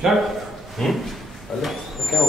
Klar? Mm. Eller? Då kan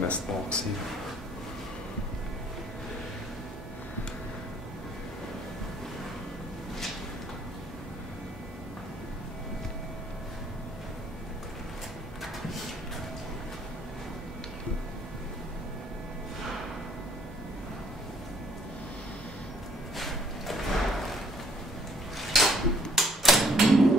Ja, här är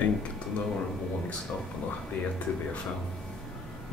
Enkelt och där har du våningslamporna. B till B5.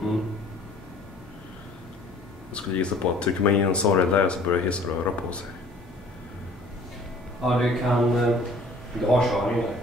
Mm. Jag skulle gissa på att trycker man in en sorg där så börjar hissen röra på sig. Ja, du kan... eh, Du har körning där.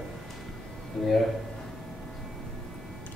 Där nere.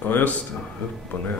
Ja just det, upp och ner.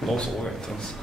De såg jag inte ens.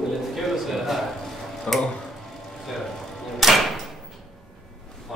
Det är lite kul att se det här. Ja. Se det.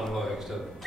Det var högst upp.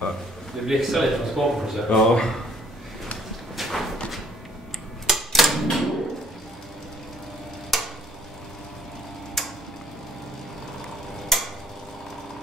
Ja. Det blixtrar lite från skåpet så. ja.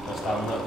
Jag stannar.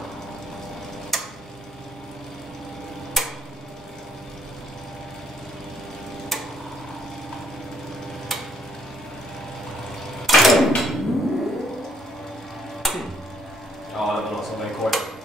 Ja, det var någon som var i korgen.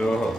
Oh.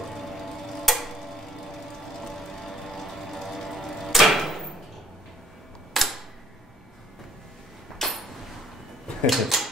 Hehehe